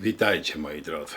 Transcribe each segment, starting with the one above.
Witajcie moi drodzy.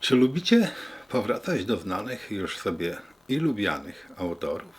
Czy lubicie powracać do znanych już sobie i lubianych autorów?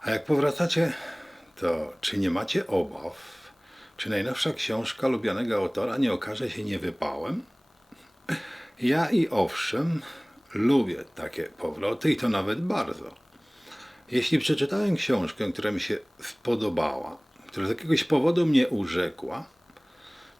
A jak powracacie, to czy nie macie obaw, czy najnowsza książka lubianego autora nie okaże się niewypałem? Ja i owszem, lubię takie powroty i to nawet bardzo. Jeśli przeczytałem książkę, która mi się spodobała, która z jakiegoś powodu mnie urzekła,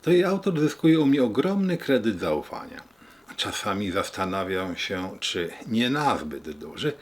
to jej autor zyskuje u mnie ogromny kredyt zaufania. Czasami zastanawiam się, czy nie nazbyt duży,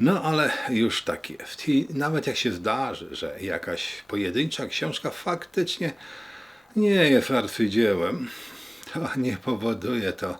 no ale już tak jest. I nawet jak się zdarzy, że jakaś pojedyncza książka faktycznie nie jest arcydziełem, to nie powoduje to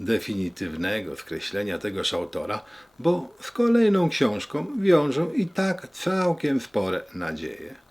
definitywnego skreślenia tegoż autora, bo z kolejną książką wiążą i tak całkiem spore nadzieje.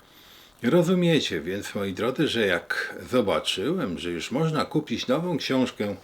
Rozumiecie więc, moi drodzy, że jak zobaczyłem, że już można kupić nową książkę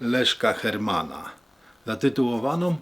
Leszka Hermana zatytułowaną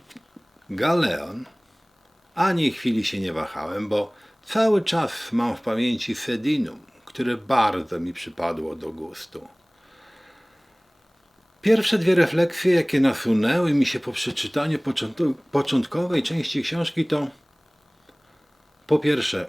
Galeon, ani chwili się nie wahałem, bo cały czas mam w pamięci Sedinum, które bardzo mi przypadło do gustu. Pierwsze dwie refleksje, jakie nasunęły mi się po przeczytaniu początkowej części książki, to po pierwsze,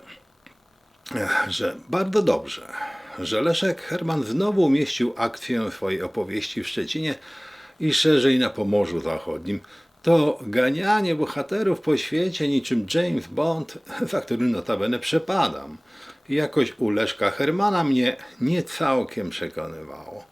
że bardzo dobrze, że Leszek Herman znowu umieścił akcję swojej opowieści w Szczecinie i szerzej na Pomorzu Zachodnim. To ganianie bohaterów po świecie niczym James Bond, za którym notabene przepadam, jakoś u Leszka Hermana mnie nie całkiem przekonywało.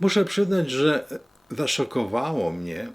Muszę przyznać, że zaszokowało mnie,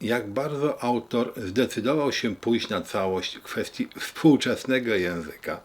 jak bardzo autor zdecydował się pójść na całość kwestii współczesnego języka.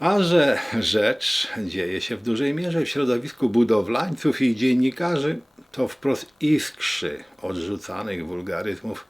A że rzecz dzieje się w dużej mierze w środowisku budowlańców i dziennikarzy, to wprost iskrzy odrzucanych wulgaryzmów.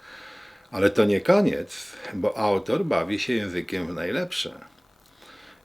Ale to nie koniec, bo autor bawi się językiem w najlepsze.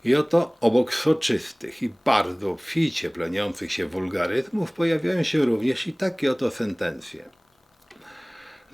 I oto obok soczystych i bardzo obficie pleniących się wulgaryzmów pojawiają się również i takie oto sentencje.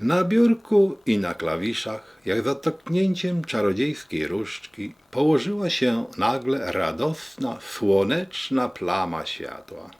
Na biurku i na klawiszach, jak za dotknięciem czarodziejskiej różdżki, położyła się nagle radosna, słoneczna plama światła.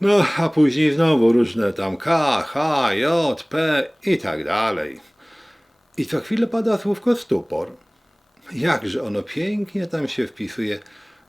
No, a później znowu różne tam K, H, J, P i tak dalej. I co chwilę pada słówko stupor. Jakże ono pięknie tam się wpisuje,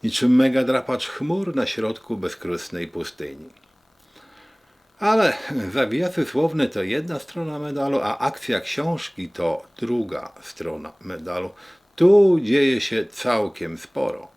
niczym mega drapacz chmur na środku bezkrusnej pustyni. Ale zawiasy słowne to jedna strona medalu, a akcja książki to druga strona medalu. Tu dzieje się całkiem sporo.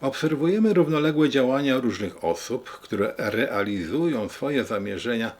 Obserwujemy równoległe działania różnych osób, które realizują swoje zamierzenia.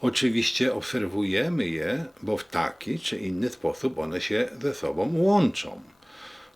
Oczywiście obserwujemy je, bo w taki czy inny sposób one się ze sobą łączą.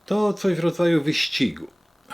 To coś w rodzaju wyścigu.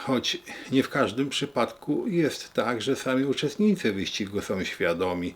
Choć nie w każdym przypadku jest tak, że sami uczestnicy wyścigu są świadomi,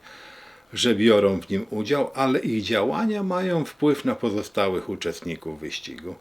że biorą w nim udział, ale ich działania mają wpływ na pozostałych uczestników wyścigu.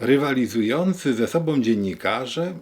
Rywalizujący ze sobą dziennikarze,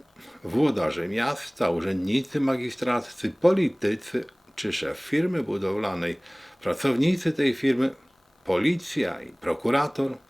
włodarze miasta, urzędnicy magistraccy, politycy czy szef firmy budowlanej, pracownicy tej firmy, policja i prokurator –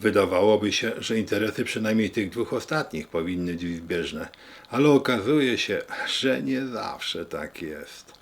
Wydawałoby się, że interesy przynajmniej tych dwóch ostatnich powinny być zbieżne, ale okazuje się, że nie zawsze tak jest.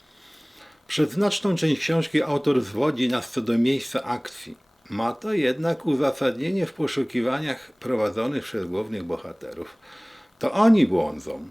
Przez znaczną część książki autor zwodzi nas co do miejsca akcji. Ma to jednak uzasadnienie w poszukiwaniach prowadzonych przez głównych bohaterów. To oni błądzą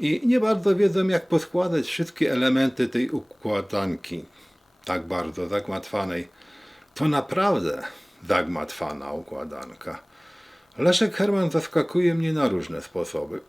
i nie bardzo wiedzą, jak poskładać wszystkie elementy tej układanki, tak bardzo zagmatwanej. To naprawdę zagmatwana układanka. Leszek Herman zaskakuje mnie na różne sposoby.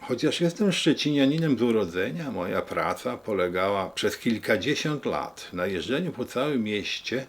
Chociaż jestem szczecinianinem z urodzenia, moja praca polegała przez kilkadziesiąt lat na jeżdżeniu po całym mieście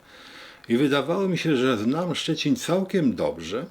i wydawało mi się, że znam Szczecin całkiem dobrze,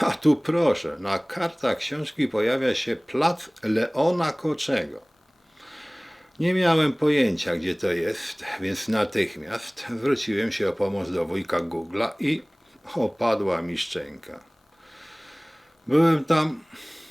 a tu proszę, na kartach książki pojawia się plac Leona Koczego. Nie miałem pojęcia, gdzie to jest, więc natychmiast zwróciłem się o pomoc do wujka Google'a i opadła mi szczęka. Byłem tam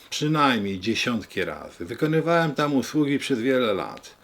przynajmniej dziesiątki razy. Wykonywałem tam usługi przez wiele lat,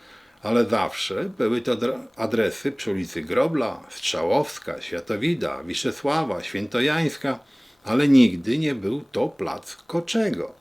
ale zawsze były to adresy przy ulicy Grobla, Strzałowska, Światowida, Wiszesława, Świętojańska, ale nigdy nie był to plac Koczego.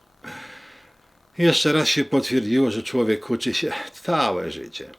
Jeszcze raz się potwierdziło, że człowiek uczy się całe życie.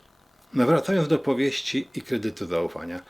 Wracając do powieści i kredytu zaufania,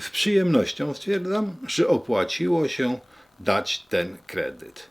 z przyjemnością stwierdzam, że opłaciło się dać ten kredyt.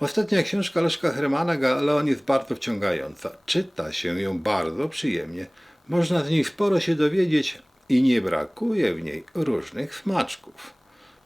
Ostatnia książka Leszka Hermana Galeon jest bardzo wciągająca. Czyta się ją bardzo przyjemnie. Można z niej sporo się dowiedzieć i nie brakuje w niej różnych smaczków.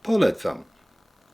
Polecam.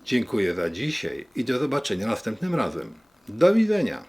Dziękuję za dzisiaj i do zobaczenia następnym razem. Do widzenia.